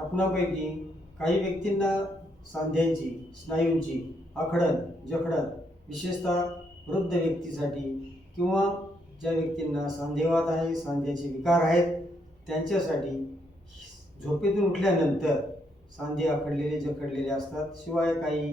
आपणापैकी काही व्यक्तींना सांध्यांची स्नायूंची आखडण जखडण विशेषतः वृद्ध व्यक्तीसाठी किंवा ज्या व्यक्तींना सांधेवात आहे सांध्याचे विकार आहेत त्यांच्यासाठी झोपेतून उठल्यानंतर सांधे आखडलेले जखडलेले असतात. शिवाय काही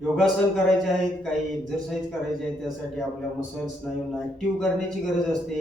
योगासन करायचे आहेत काही एक्झरसाईज करायचे आहेत त्यासाठी आपल्या मसल स्नायूंना ॲक्टिव्ह करण्याची गरज असते.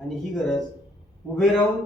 आणि ही गरज उभे राहून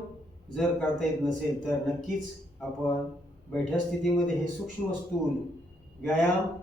जर करता येत नसेल तर नक्कीच आपण बैठ्या स्थितीमध्ये हे सूक्ष्म स्थूल व्यायाम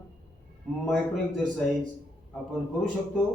मायक्रो एक्झरसाईज आपण करू शकतो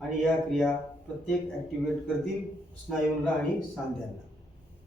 आणि या क्रिया प्रत्येक ॲक्टिवेट करतील स्नायूंना आणि सांध्यांना.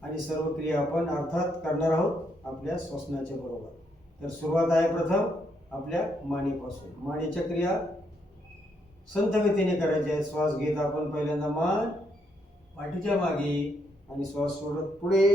आणि सर्व क्रिया आपण अर्थात करणार आहोत आपल्या श्वसनाच्या बरोबर. तर सुरुवात आहे प्रथम आपल्या मानेपासून. मानेच्या क्रिया संथ गतीने करायच्या आहेत. श्वास घेत आपण पहिल्यांदा मान पाठीच्या मागे आणि श्वास सोडत पुढे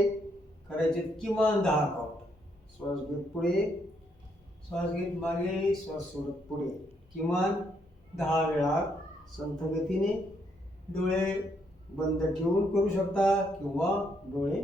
करायचे किमान दहा काउंट श्वास घेत पुढे श्वास घेत मागे श्वास सोडत पुढे. किमान दहा वेळा संथ गतीने डोळे बंद ठेवून करू शकता किंवा डोळे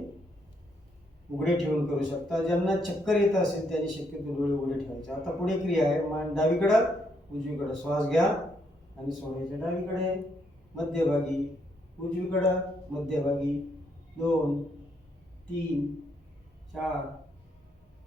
उघडे ठेवून करू शकता. ज्यांना चक्कर येत असेल त्यांनी शक्यतो डोळे उघडे ठेवायचे. आता पुढे क्रिया आहे. मान डावीकडं उजवीकडं श्वास घ्या आणि सोडायचे डावीकडे मध्यभागी उजवीकडं मध्यभागी दोन तीन चार.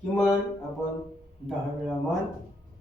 किमान आपण दहा वेळा मान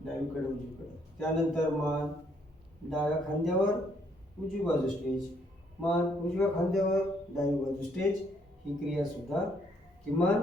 डावीकडे उजवीकडे. त्यानंतर मान डाव्या खांद्यावर उजवी बाजू स्टेज. मान उजव्या खांद्यावर डावी बाजू स्टेज. ही क्रियासुद्धा किमान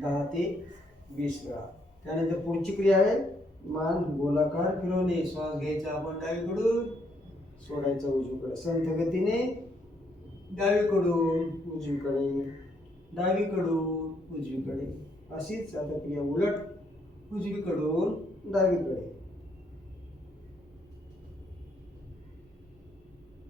दहा ते वीस वेळा. त्यानंतर पुढची क्रिया आहे मान गोलाकार फिरवणे. श्वास घ्यायचा आपण डावीकडून सोडायचा उजवीकडे. संथ गतीने डावीकडून उजवीकडे डावीकडून उजवीकडे. अशीच आता क्रिया उलट. उजवीकडून डावीकडे.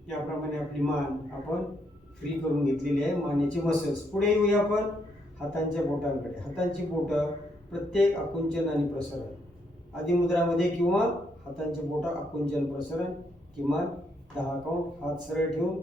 याप्रमाणे आपली मान आपण फ्री करून घेतलेली आहे. मानेचे मसल्स पुढे येऊया आपण हातांच्या बोटांकडे. हातांची बोटं प्रत्येक आकुंचन आणि प्रसरण. आदिमुद्रामध्ये किंवा हातांचे बोटं आकुंचन प्रसरण किमान दहा काउंट हात सरळ ठेवून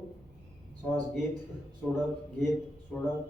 श्वास घेत सोडत घेत सोडत.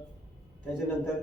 त्याच्यानंतर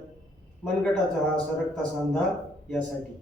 मनगटाचा हा सरकता सांधा यासाठी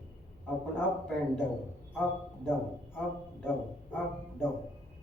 आपण up and down up down up down up down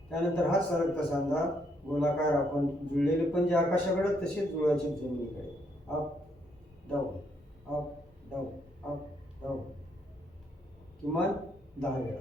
त्यानंतर हा सरकता सांधा गोलाकार आपण जुळलेले पंजे आकाशाकडे तसेच जुळायचे जमिनीकडे. Up down up down up down किमान दहा वेळा.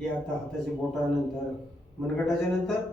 हे आता हाताच्या बोटानंतर मनगटाच्या नंतर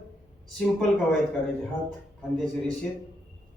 सिंपल कवायत करायचे. हात खांद्याच्या रेषेत.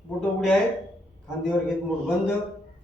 बोटं पुढे आहेत. खांद्यावर घेत मूठ बंद.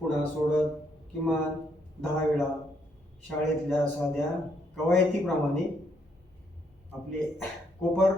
पुन्हा सोडत. किमान दहा वेळा शाळेतल्या साध्या कवायतीप्रमाणे आपले कोपर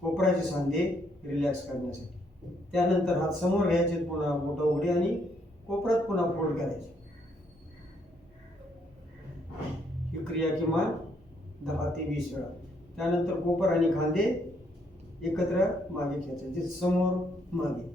कोपराचे सांधे रिलॅक्स करण्यासाठी. त्यानंतर हात समोर घ्यायचे. पुन्हा बोटं उघडे आणि कोपरात पुन्हा फोल्ड करायचे. ही क्रिया किमान दहा ते वीस वेळा. त्यानंतर कोपर आणि खांदे एकत्र मागे खेचायचे समोर मागे.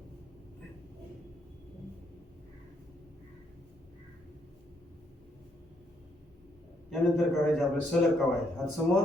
त्यानंतर करायचे आपले सलग कवायत हात समोर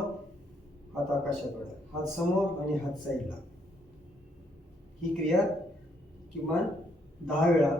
हात आकाशाकडे. हात समोर आणि हात साईडला. ही क्रिया किमान दहा वेळा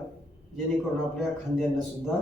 जेणेकरून आपल्या खांद्यांना सुद्धा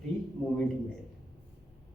फ्री मुवमेंट मिळेल.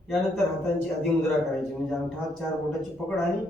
यानंतर हातांची अधिमुद्रा करायची म्हणजे अंगठा हात चार बोटाची पकड आणि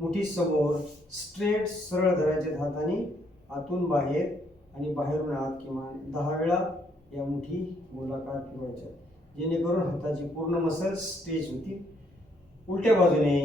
मुठी समोर स्ट्रेट सरळ धरायचे हाताने आतून बाहेर आणि बाहेरून आत किमान दहा वेळा या मुठी गोलाकार फिरवायच्या. जेणेकरून हाताची पूर्ण मसल स्ट्रेच होतील. उलट्या बाजूने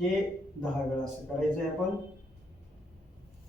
हे दहा वेळा असं करायचं आहे आपण.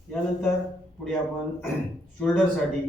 यानंतर पुढे आपण शोल्डरसाठी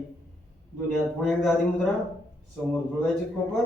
दोन्ही हात पुन्हा एकदा आधी मुद्रा समोर जुळवायचे प्रॉपर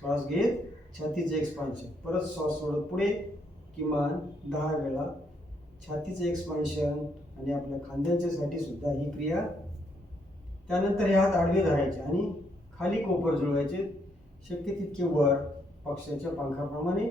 श्वास घेत छातीचं एक्सपान्शन परत श्वास सोडत पुढे किमान दहा वेळा छातीचं एक्सपान्शन आणि आपल्या खांद्यांच्यासाठी सुद्धा ही क्रिया त्यानंतर हे हात आडवे धरायचे आणि खाली कोपर जुळवायचे. शक्य तितके वर पक्ष्याच्या पंखाप्रमाणे.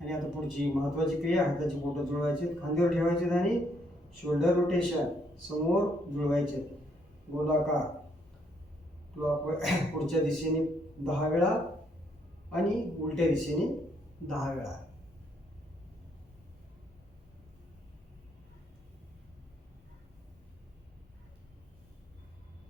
आणि आता पुढची महत्त्वाची क्रिया हाताची बोटं जुळवायची खांद्यावर ठेवायचे आणि शोल्डर रोटेशन समोर जुळवायचे. गोलाकार किंवा पुढच्या दिशेने दहा वेळा आणि उलट्या दिशेने दहा वेळा.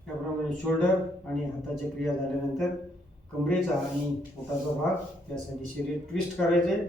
त्याप्रमाणे शोल्डर आणि हाताच्या क्रिया झाल्यानंतर कमरेचा आणि पोटाचा भाग त्यासाठी शरीर ट्विस्ट करायचे.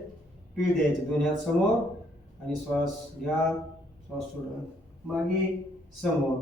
पीळ द्यायचे दोन हात समोर आणि श्वास घ्या. श्वास सोडा. मागे समोर.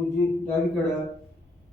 उजवी डावीकडं.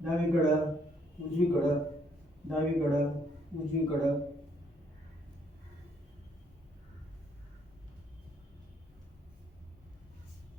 डावीकडं. उजवीकडं डावीकडं उजवीकडं.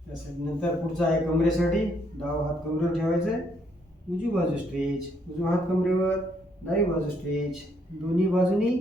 त्यासाठी नंतर पुढचा आहे कमरेसाठी डाव हात कमरेवर ठेवायचा आहे उजवी बाजू स्ट्रेच उजवा हात कमरेवर डावी बाजू स्ट्रेच. दोन्ही बाजूनी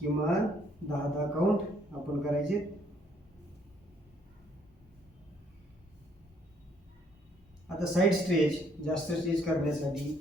किमान दहा दहा काउंट आपण करायचे. आता साईड स्ट्रेच जास्त स्ट्रेच करण्यासाठी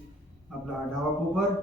आपला डावा कोपर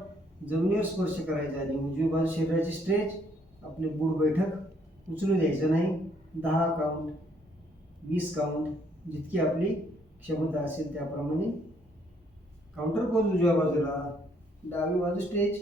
जमिनीवर स्पर्श करायचा आणि उजवी बाजू शरीराची स्ट्रेच आपले बुड बैठक उचलू द्यायचं नाही. दहा काउंट वीस काउंट जितकी आपली क्षमता असेल त्याप्रमाणे काउंटर पोज उजव्या बाजूला. डावी बाजू स्ट्रेच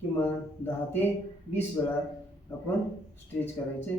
किंवा दहा ते वीस वेळा आपण स्ट्रेच करायचे.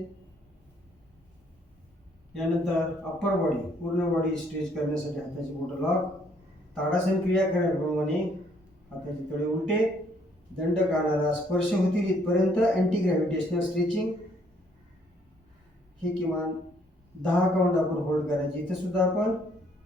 यानंतर अप्पर बॉडी पूर्ण बॉडी स्ट्रेच करण्यासाठी हाताची बोटं लॉक ताडासन क्रिया करण्याप्रमाणे हाताचे तळे उलटे दंड कानाला स्पर्श होतील इथपर्यंत अँटी ग्रॅव्हिटेशनल स्ट्रेचिंग हे किमान दहा काउंट आपण होल्ड करायचे. इथं सुद्धा आपण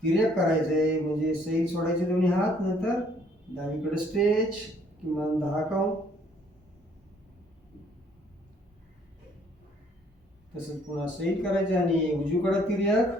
तिर्यक करायचं आहे म्हणजे सैल सोडायचे दोन्ही हात नंतर डावीकडे स्ट्रेच किमान दहा काउंट तसंच पुन्हा सैल करायचे आणि उजवीकडे तिर्याक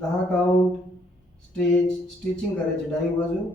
दहा काउंट स्ट्रेच स्ट्रेचिंग करायचे डावी बाजू.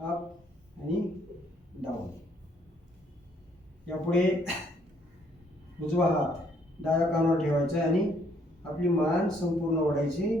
अप आणि डाऊन यापुढे उजवा हात डाव्या कानावर ठेवायचा आणि आपली मान संपूर्ण ओढायची.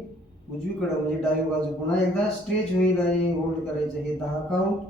उजवीकडे म्हणजे डावी बाजू पुन्हा एकदा स्ट्रेच होईल आणि होल्ड करायचं. हे दहा काउंट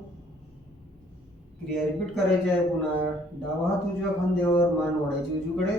क्रिया रिपीट करायची आहे पुन्हा. डावा हात उजव्या खांद्यावर मान ओढायची उजवीकडे.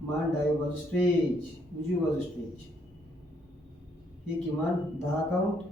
मान डावी बाजू स्ट्रेच उजवी बाजू स्ट्रेच हे किमान दहा काउंट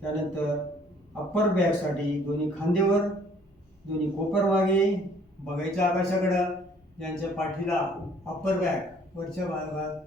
त्यानंतर अप्पर बॅकसाठी दोन्ही खांदेवर दोन्ही कोपर मागे बघायचं आकाशाकडं. ज्यांच्या पाठीला अप्पर बॅक वरच्या भागात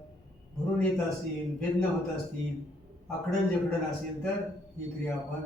भरून येत असतील वेदना होत असतील आकडण जकडण असेल तर ही क्रिया आपण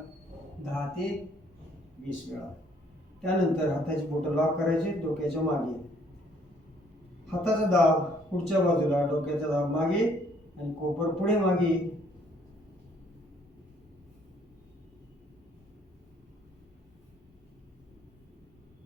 दहा ते वीस वेळा. त्यानंतर हाताची बोटं लॉक करायची डोक्याच्या मागे. हाताचा दाब पुढच्या बाजूला डोक्याचा दाब मागे आणि कोपर पुढे मागे.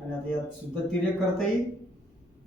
आणि आता यात सुद्धा तिर्यक करता येईल.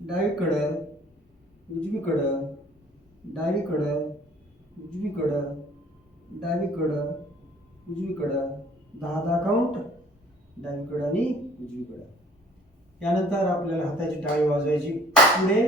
डावीकडं उजवीकडं डावीकडं उजवीकडं डावीकडं उजवीकडं. दहा दहा काउंट डावीकडं आणि उजवीकडं. यानंतर आपल्याला हाताची टाळी वाजवायची पुढे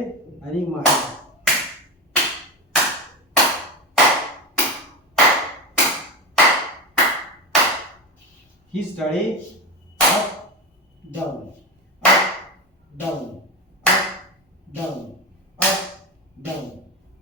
आणि मागे. हीच टाळी down up down up down up down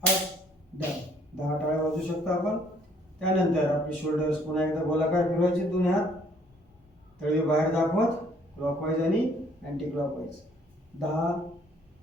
up down दहा टाळ्या वाजवू शकतो आपण. त्यानंतर आपले शोल्डर्स पुन्हा एकदा गोलाकार फिरवायचे दोन्ही हात. तळवे बाहेर दाखवत क्लॉकवाईज आणि अँटी क्लॉकवाईज दहा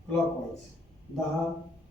क्लॉकवाईज दहा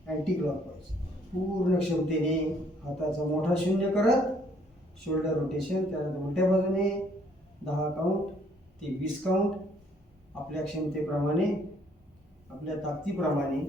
अँटी क्लॉकवाईज पूर्ण क्षमतेने हाताचा मोठा शून्य करत शोल्डर रोटेशन त्यानंतर उलट्या बाजूने दहा काउंट ते वीस काउंट आपल्या क्षमतेप्रमाणे आपल्या ताकदीप्रमाणे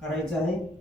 करायचं आहे.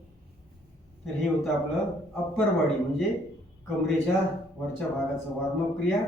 तर हे होतं आपलं अप्पर बॉडी म्हणजे कमरेच्या वरच्या भागाचं वॉर्मअप क्रिया.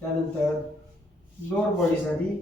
त्यानंतर लोअर बॉडीसाठी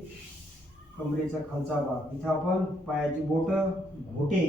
कमरेचा खालचा भाग. इथं आपण पायाची बोटं घोटे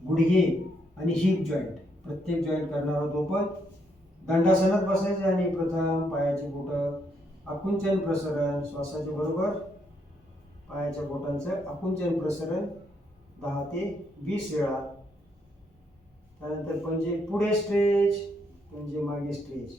गुडघे आणि हिप जॉईंट प्रत्येक जॉईंट करणार आहोत पण दंडासनात बसायचे आणि प्रथम पायाची बोटं आकुंचन प्रसरण श्वासाच्या बरोबर पायाच्या बोटांचं आकुंचन प्रसरण दहा ते वीस वेळा. त्यानंतर पंजे पुढे स्ट्रेच पंजे मागे स्ट्रेच.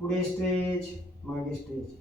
पुढे स्ट्रेच मागे स्ट्रेच.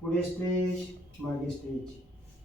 पुढे स्ट्रेच मागे स्ट्रेच.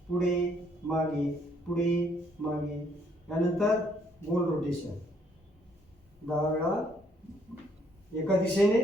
पुढे मागे पुढे मागे. यानंतर गोल रोटेशन. दहा वेळा एका दिशेने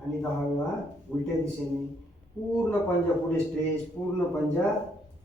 आणि दहा वेळा उलट्या दिशेने. पूर्ण पंजा पुढे स्ट्रेच पूर्ण पंजा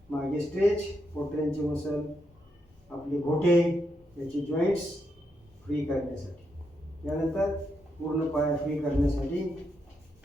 मागे स्ट्रेच. पोटऱ्यांचे मसल आपले घोटे याचे जॉईंट्स फ्री करण्यासाठी. त्यानंतर पूर्ण पाया फ्री करण्यासाठी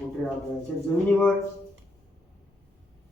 कुठे आपल्याचे जमिनीवर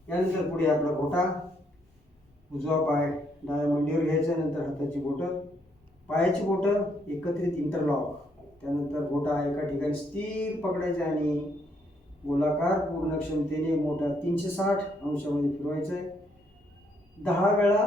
यानंतर पुढे आपला घोटा उजवा पाय डाव्या मंडीवर घ्यायचा नंतर हाताची बोटं पायाची बोटं एकत्रित इंटरलॉक त्यानंतर गोटा एका ठिकाणी स्थिर पकडायचा आणि गोलाकार पूर्ण क्षमतेने मोठा तीनशे साठ अंशामध्ये फिरवायचा आहे दहा वेळा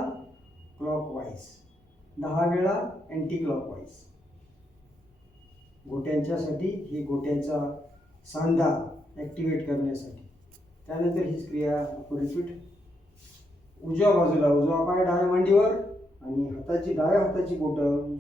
क्लॉक वाईज दहा वेळा अँटी क्लॉक वाईज त्यांच्यासाठी ही गोट्यांचा सांधा ॲक्टिवेट करण्यासाठी. त्यानंतर हीच क्रिया आपण रिपीट उजव्या बाजूला उजवा पाय डाव्या मांडीवर आणि हाताची डाव्या हाताची बोटं.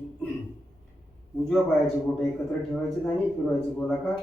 उजव्या पायाची बोटं एकत्र ठेवायचे आणि फिरवायचं गोलाकार.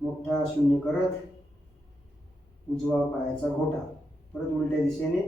मोठा शून्य करत उजवा पायाचा घोटा. परत उलट्या दिशेने.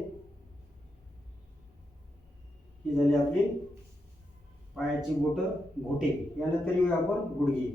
ही झाली आपली पायाची बोटं घोटे. यानंतर येऊया आपण गुडघे.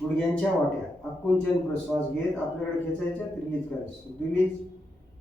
गुडघ्यांच्या वाट्या. आकुंचन प्रश्वास घेत आपल्याकडे खेचायच्या रिलीज करायचं. Release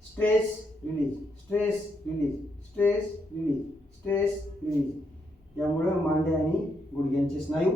stress release stress release stress release stress release यामुळं मांडे आणि गुडघ्यांचे स्नायू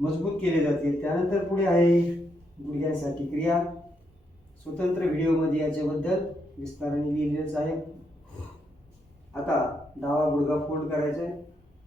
मजबूत केले जातील. त्यानंतर पुढे आहे गुडघ्यांसाठी क्रिया. स्वतंत्र व्हिडिओमध्ये याच्याबद्दल विस्ताराने लिहिलेलंच आहे. आता डावा गुडघा फोल्ड करायचा आहे.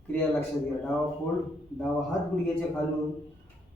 क्रिया लक्षात घ्या. डावा फोल्ड डावा हात गुडघ्याच्या खालून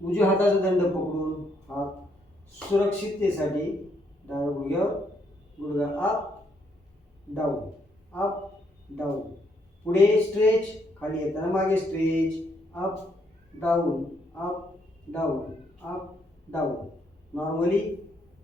उजव्या हाताचा दंड पकडून हात सुरक्षिततेसाठी डाव्या गुडघ्यावर गुडघा अप डाऊन अप डाऊन पुढे स्ट्रेच खाली येताना मागे stretch up down up down up down normally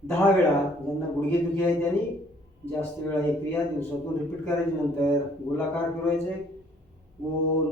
दहा वेळा ज्यांना गुडघे दुखी आहे त्यांनी जास्त वेळा ही क्रिया दिवसातून रिपीट करायची नंतर गोलाकार फिरवायचे. गोल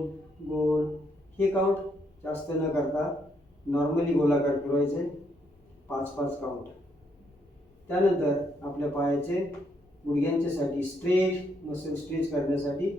गोल. हे काउंट जास्त न करता नॉर्मली गोलाकार फिरवायचे. पाच पाच काउंट त्यानंतर आपल्या पायाचे गुडघ्यांच्यासाठी स्ट्रेच मसल स्ट्रेच करण्यासाठी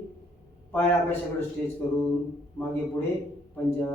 पाय आकाशाकडे स्ट्रेच करून मागे पुढे पंजा.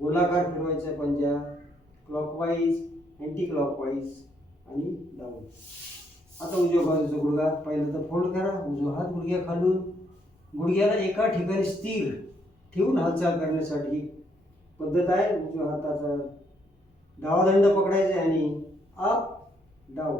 गोलाकार फिरवायचा आहे पंजा. क्लॉकवाईज अँटी क्लॉकवाईज आणि डाऊन आता उजव्या बाजूचा गुडघा पहिला तर फोल्ड करा. उजवा हात गुडघ्या खालून. गुडघ्याला एका ठिकाणी स्थिर ठेवून हालचाल करण्यासाठी पद्धत आहे. उजव्या हाताचा डावा दंड पकडायचा आहे आणि up down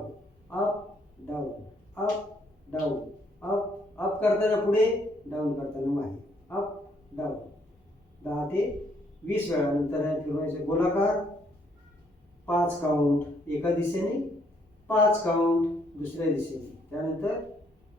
up down up down up up करताना पुढे डाऊन करताना मागे. अप डाऊन दहा ते वीस वेळा नंतर आहे फिरवायचे गोलाकार. पाच काउंट एका दिशेने पाच काउंट दुसऱ्या दिशेने. त्यानंतर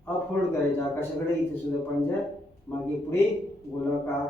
अप फोल्ड करायचं. आकाशाकडे इथे सुद्धा पंजा मागे पुढे गोलाकार.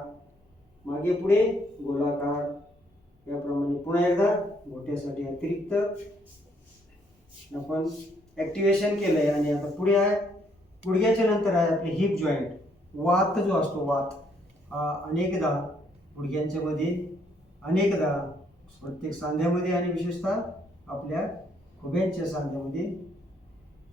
मागे पुढे गोलाकार. याप्रमाणे पुन्हा एकदा गोट्यासाठी अतिरिक्त आपण ॲक्टिवेशन केलं आहे आणि आता पुढे आहे. गुडघ्याच्या नंतर आहे आपले हिप जॉईंट वात जो असतो वात हा अनेकदा गुडघ्यांच्या मध्ये अनेकदा प्रत्येक सांध्यामध्ये आणि विशेषतः आपल्या खुब्यांच्या सांध्यामध्ये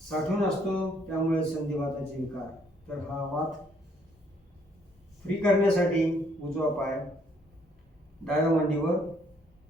साठून असतो त्यामुळे संधिवाताचे विकार. तर हा वात फ्री करण्यासाठी उजवा पाय डाव्या मांडीवर.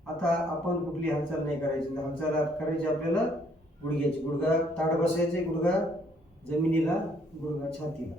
आता आपण कुठली हालचाल नाही करायची. तर हालचाल करायची आपल्याला गुडघ्याची. गुडघा ताट बसायचे गुडघा जमिनीला गुडघा छातीला.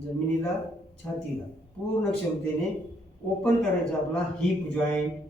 जमिनीला छातीला. पूर्ण क्षमतेने ओपन करायचा आपला हिप जॉईंट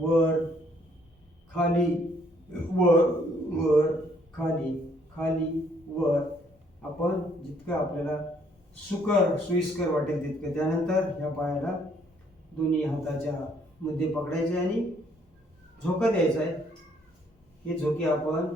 वर खाली वर वर खाली. खाली वर आपण जितकं आपल्याला सुकर सोयीस्कर वाटेल तितकं. त्यानंतर ह्या पायाला दोन्ही हाताच्या मध्ये पकडायचे आणि झोका द्यायचा आहे. हे झोके आपण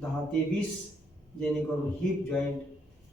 दहा ते वीस जेणेकरून हिप जॉईंट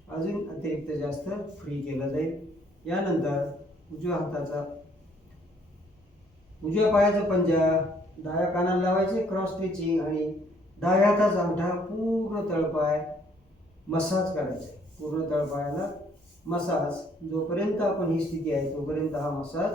अजून अतिरिक्त जास्त फ्री केलं जाईल. यानंतर उजव्या हाताचा उजव्या पायाचा पंजा डाव्या कानाला लावायचे क्रॉस स्ट्रेचिंग आणि डाव्या हाताचा अंगठा पूर्ण तळपाय मसाज करायचा. पूर्ण तळपायाला मसाज. जोपर्यंत आपण ही स्थिती आहे तोपर्यंत हा मसाज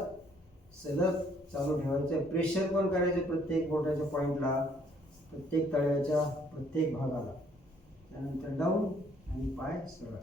सलग चालू ठेवायचा. आहे प्रेशर पण करायचं प्रत्येक बोटाच्या पॉईंटला प्रत्येक तळव्याच्या प्रत्येक भागाला. त्यानंतर डाऊन आणि पाय सरळ.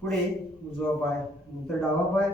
पुढे उजवा पाय नंतर डावा पाय.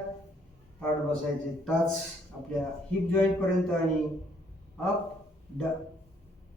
ताट बसायचे. टाच आपल्या हिप जॉईंटपर्यंत आणि अप ड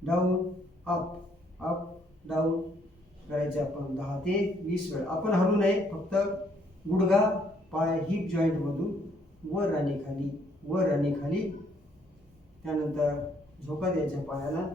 डाऊन अप अप डाऊन करायचे आपण. दहा ते वीस वेळा. आपण हलू नये. फक्त गुडघा पाय हिप जॉईंटमधून वर आणि खाली वर आणि खाली. त्यानंतर झोका द्यायच्या पायाला.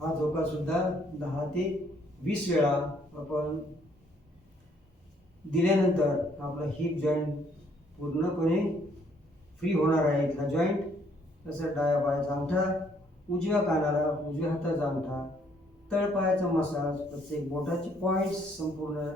हा झोकासुद्धा दहा ते वीस वेळा आपण दिल्यानंतर आपला हिप जॉईंट पूर्णपणे फ्री होणार आहे. हा जॉईंट तसं डाव्या पायाचा अंगठा. उजव्या कानाला उजव्या हाताचा अंगठा तळपायाचा मसाज प्रत्येक बोटाचे पॉईंट्स संपूर्ण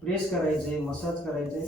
प्रेस करायचे मसाज करायचे.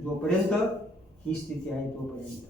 जोपर्यंत ही स्थिती आहे तोपर्यंत.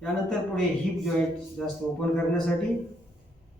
त्यानंतर पुढे हिप जॉईंट जास्त ओपन करण्यासाठी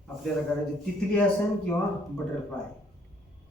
आपल्याला करायचे तितली आसन किंवा बटरफ्लाय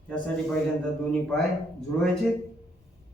त्यासाठी पहिल्यांदा दोन्ही पाय जुळवायचे.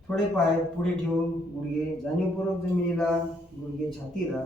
थोडे पाय पुढे ठेवून गुडघे जाणीवपूर्वक जमिनीला गुडघे छातीला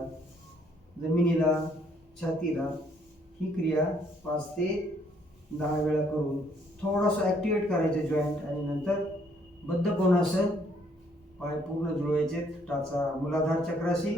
जमिनीला छातीला ही क्रिया पाच ते दहा वेळा करून थोडासा ॲक्टिवेट करायचे जॉईंट आणि नंतर बद्ध कोणासन पाय पूर्ण जुळवायचे. टाचा मुलाधार चक्राशी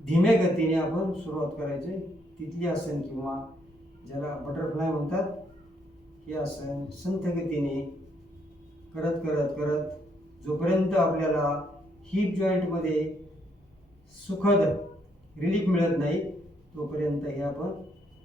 धीमे गतीने आपण सुरुवात करायचे. तिथली आसन किंवा ज्याला बटरफ्लाय म्हणतात हे आसन संथ गतीने करत करत करत जोपर्यंत आपल्याला हिप जॉईंटमध्ये सुखद रिलीफ मिळत नाही तोपर्यंत हे आपण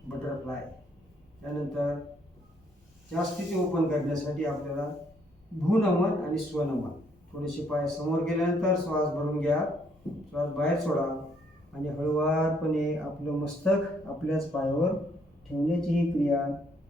बटरफ्लाय त्यानंतर जास्तीचे ओपन करण्यासाठी आपल्याला भूनमन आणि स्वनमन थोडेसे पाय समोर गेल्यानंतर श्वास भरून घ्या. श्वास बाहेर सोडा आणि हळुवारपणे आपलं मस्तक आपल्याच पायावर ठेवण्याची ही क्रिया.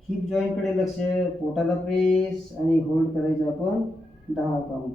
हिप जॉईंटकडे लक्ष पोटाला प्रेस आणि होल्ड करायचं आपण दहा काउंट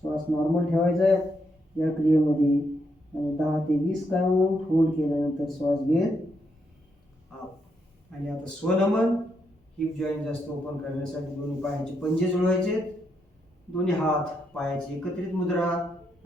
श्वास नॉर्मल ठेवायचा आहे या क्रियेमध्ये. आणि दहा ते वीस काउंट फोल्ड केल्यानंतर श्वास घेत अप आणि आता स्वनमन हिप जॉईंट जास्त ओपन करण्यासाठी दोन्ही पायाचे पंजे जुळवायचे. दोन्ही हात पायाची एकत्रित मुद्रा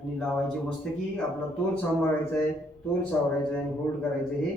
आणि लावायचे मस्तकी. आपला तोल सांभाळायचा आहे तोल सावरायचा आहे आणि होल्ड करायचं हे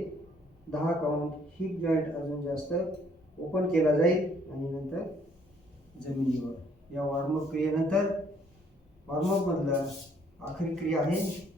दहा काउंट हिप जॉईंट अजून जास्त ओपन केला जाईल. आणि नंतर जमिनीवर. या वॉर्मअप क्रियेनंतर वॉर्मअपमधलं आखरी क्रिया आहे.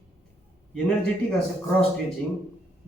एनर्जेटिक असं क्रॉस स्ट्रेचिंग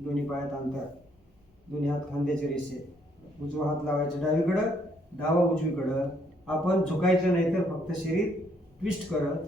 दोन्ही पायात अंतर दोन्ही हात खांद्याचे रेषे. उजवा हात लावायचा डावीकडं डावा उजवीकडं. आपण झुकायचं नाही तर फक्त शरीर ट्विस्ट करत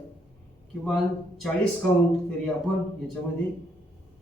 किंवा चाळीस काउंट तरी आपण याच्यामध्ये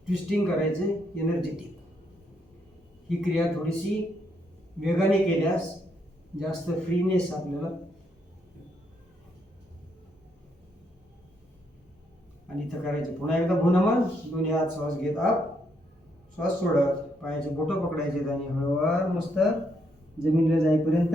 ट्विस्टिंग करायचे एनर्जेटिक ही क्रिया थोडीशी वेगाने केल्यास जास्त फ्रीनेस आपल्याला आणि इथं करायचे. पुन्हा एकदा भूनमन दोन्ही हात श्वास घेत आप. श्वास सोडत पायाचे बोटं पकडायचे आणि हळूवार मस्त जमिनीला जाईपर्यंत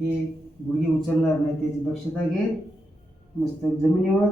ही गुडघे उचलणार नाही त्याची दक्षता घेत मस्त जमिनीवर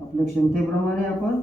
आपल्या क्षमतेप्रमाणे आपण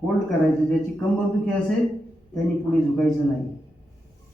होल्ड करायचं. ज्याची कंबर दुखी असेल त्यांनी पुढे झुकायचं नाही.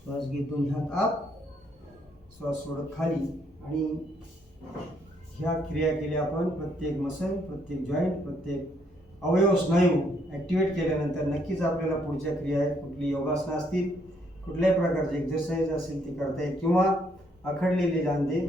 श्वास घेत दोन्ही हात आप. श्वास सोडत खाली आणि ह्या क्रिया केल्या आपण प्रत्येक मसल प्रत्येक जॉईंट प्रत्येक अवयव स्नायू ॲक्टिवेट केल्यानंतर नक्कीच आपल्याला पुढच्या क्रिया आहेत. कुठली योगासनं असतील कुठल्याही प्रकारचे एक्झरसाईज असेल ते करता येईल किंवा अखडलेले जाणते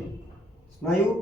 स्नायू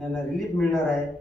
यांना रिलीफ मिळणार आहे.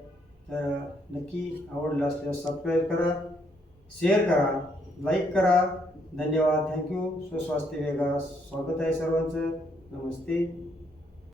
तर नक्की आवडलं असल्यास सबस्क्राईब करा शेअर करा लाईक करा. धन्यवाद. थँक्यू स्वस्वास्थ्य वेगा. स्वागत आहे सर्वांचं. नमस्ते.